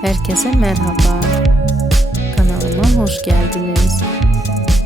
Herkese merhaba. Kanalıma hoş geldiniz.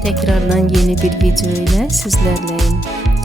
Tekrardan yeni bir video ile sizlerleyim.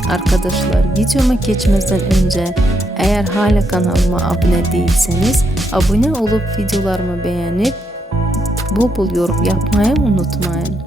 Arkadaşlar videoma geçmeden önce eğer hala kanalıma abone değilseniz abone olup videolarımı beğenip bol bol yorum yapmayı unutmayın.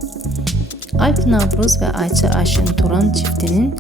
Alp Navruz ve Ayça Aşın Turan çiftinin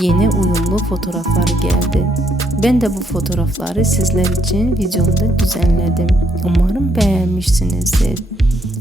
yeni uyumlu fotoğrafları geldi. Ben de bu fotoğrafları sizler için videomda düzenledim. Umarım beğenmişsinizdir.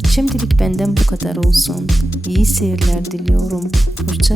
Şimdilik benden bu kadar olsun. İyi seyirler diliyorum. Hoşça